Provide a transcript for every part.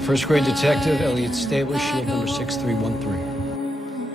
First grade detective, Elliot Stabler, shield number 6313.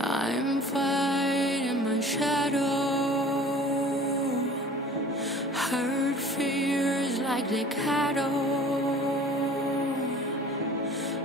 I'm fighting my shadow. Hurt fears like the cattle.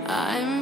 I'm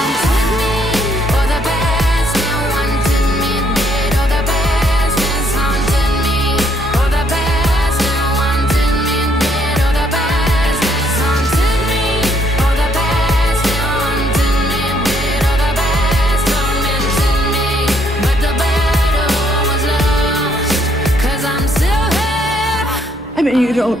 I mean, you don't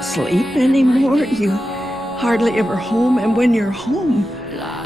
sleep anymore. You hardly ever home. And when you're home,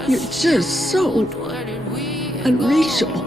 you're just so unreachable.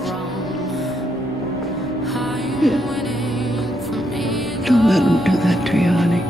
Yeah. Don't let them do that to you, honey.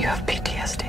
You have PTSD.